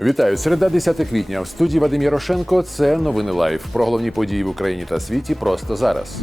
Вітаю! Середа 10 квітня. В студії Вадим Ярошенко. Це новини лайф. Про головні події в Україні та світі просто зараз.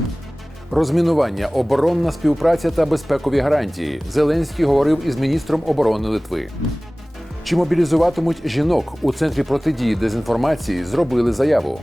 Розмінування, оборонна співпраця та безпекові гарантії. Зеленський говорив із міністром оборони Литви. Чи мобілізуватимуть жінок у центрі протидії дезінформації? Зробили заяву.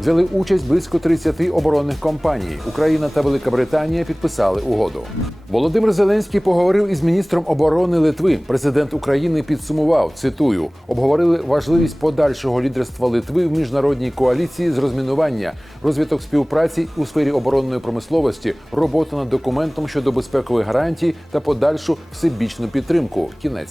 Взяли участь близько 30 оборонних компаній. Україна та Велика Британія підписали угоду. Володимир Зеленський поговорив із міністром оборони Литви. Президент України підсумував цитую: обговорили важливість подальшого лідерства Литви в міжнародній коаліції з розмінування, розвиток співпраці у сфері оборонної промисловості, робота над документом щодо безпекових гарантій та подальшу всебічну підтримку. Кінець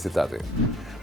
цитати.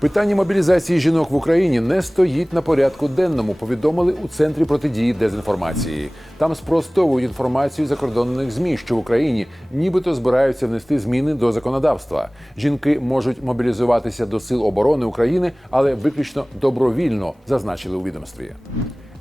Питання мобілізації жінок в Україні не стоїть на порядку денному. Повідомили у центрі протидії дезінформації. Там спростовують інформацію закордонних змі, що в Україні нібито збираються внести зміни до законодавства. Жінки можуть мобілізуватися до сил оборони України, але виключно добровільно, зазначили у відомстві.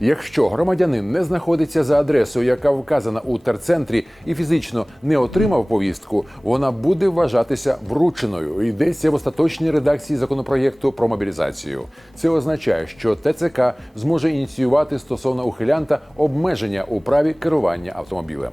Якщо громадянин не знаходиться за адресою, яка вказана у терцентрі, і фізично не отримав повістку, вона буде вважатися врученою. Йдеться в остаточній редакції законопроєкту про мобілізацію. Це означає, що ТЦК зможе ініціювати стосовно ухилянта обмеження у праві керування автомобілем.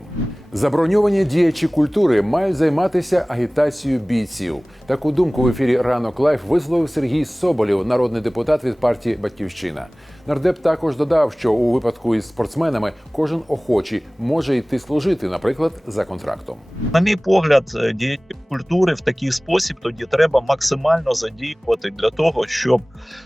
Заброньовані діячі культури мають займатися агітацією бійців. Таку думку в ефірі ранок лайф висловив Сергій Соболєв, народний депутат від партії Батьківщина. Нардеп також додав, що у випадку із спортсменами кожен охочий може йти служити, наприклад, за контрактом. На мій погляд, е, діячі культури в такий спосіб тоді треба максимально задіювати для того, щоб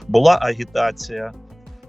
була агітація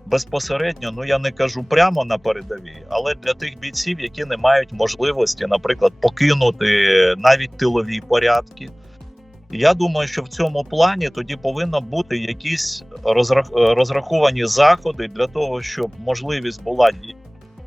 безпосередньо. Ну я не кажу прямо на передовій, але для тих бійців, які не мають можливості, наприклад, покинути навіть тилові порядки. Я думаю, що в цьому плані тоді повинно бути якісь розрах- розраховані заходи для того, щоб можливість була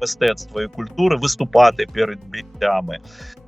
мистецтва і культури виступати перед бійцями.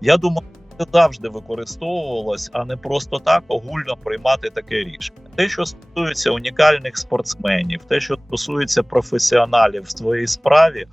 Я думаю, завжди використовувалось, а не просто так огульно приймати таке рішення. Те, що стосується унікальних спортсменів, те, що стосується професіоналів в своїй справі.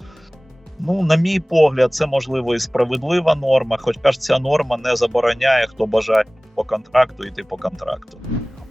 Ну, на мій погляд, це можливо і справедлива норма, хоча ж ця норма не забороняє, хто бажає по контракту йти по контракту.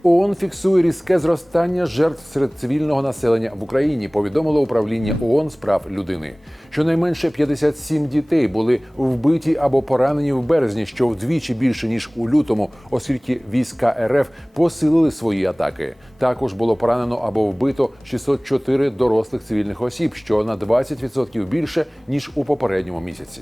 ООН фіксує різке зростання жертв серед цивільного населення в Україні. Повідомило управління ООН з прав людини. Щонайменше 57 дітей були вбиті або поранені в березні, що вдвічі більше ніж у лютому, оскільки війська РФ посилили свої атаки. Також було поранено або вбито 604 дорослих цивільних осіб, що на 20% більше ніж у попередньому місяці.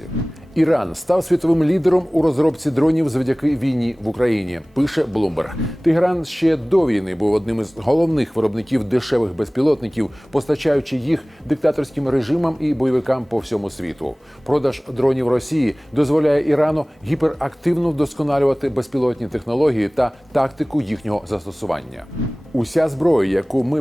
Іран став світовим лідером у розробці дронів завдяки війні в Україні. Пише Bloomberg. Тегеран ще до війни був одним із головних виробників дешевих безпілотників, постачаючи їх диктаторським режимам і бойовикам по всьому світу. Продаж дронів Росії дозволяє Ірану гіперактивно вдосконалювати безпілотні технології та тактику їхнього застосування. Уся зброя, яку ми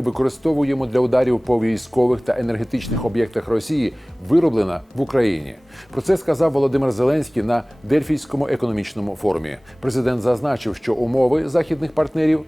використовуємо для ударів по військових та енергетичних об'єктах Росії, вироблена в Україні. Про це сказав Володимир Зеленський на Дельфійському економічному форумі. Президент зазначив, що умови західних партнерів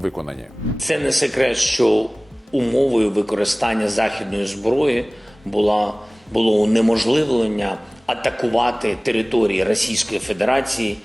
виконані. Це не секрет, що умовою використання західної зброї була було унеможливлення атакувати території Російської Федерації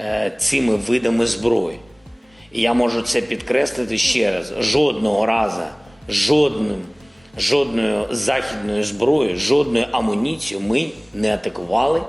е, цими видами зброї. І я можу це підкреслити ще раз: жодного разу, жодним, жодною західною зброєю, жодною амуніцією ми не атакували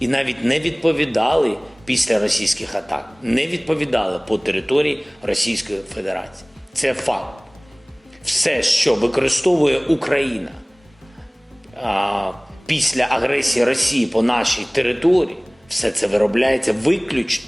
і навіть не відповідали після російських атак, не відповідали по території Російської Федерації. Це факт. Все, що використовує Україна а, після агресії Росії по нашій території, все це виробляється виключно,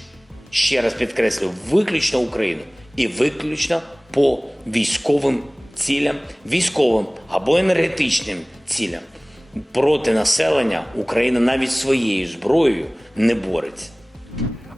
ще раз підкреслюю, виключно Україну і виключно по військовим цілям, військовим або енергетичним цілям. Проти населення Україна навіть своєю зброєю не бореться.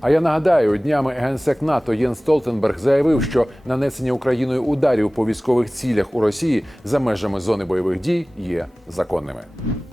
А я нагадаю, днями генсек НАТО Єн Столтенберг заявив, що нанесення Україною ударів по військових цілях у Росії за межами зони бойових дій є законними.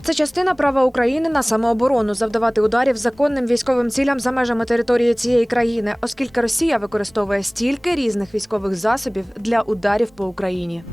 Це частина права України на самооборону завдавати ударів законним військовим цілям за межами території цієї країни, оскільки Росія використовує стільки різних військових засобів для ударів по Україні.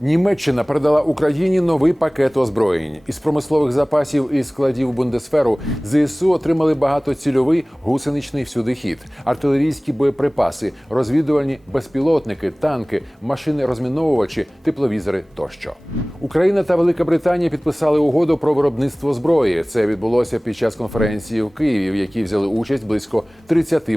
Німеччина передала Україні новий пакет озброєнь. Із промислових запасів і складів Бундесферу ЗСУ отримали багатоцільовий гусеничний всюдихід, артилерійські боєприпаси, розвідувальні безпілотники, танки, машини розміновувачі, тепловізори тощо. Україна та Велика Британія підписали угоду про виробництво зброї. Це відбулося під час конференції в Києві, в якій взяли участь близько 30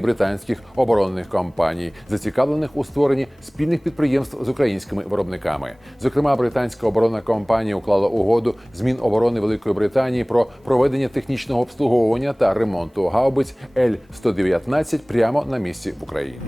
британських оборонних компаній, зацікавлених у створенні спільних підприємств з українськими виробниками. Зокрема, британська оборонна компанія уклала угоду з Міноборони Великої Британії про проведення технічного обслуговування та ремонту гаубиць Л-119 прямо на місці в Україні.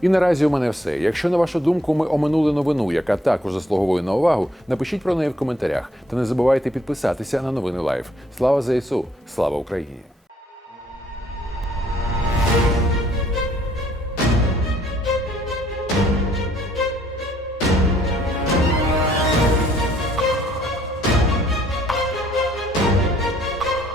І наразі у мене все. Якщо на вашу думку ми оминули новину, яка також заслуговує на увагу, напишіть про неї в коментарях та не забувайте підписатися на новини Лайф. Слава ЗСУ! Слава Україні!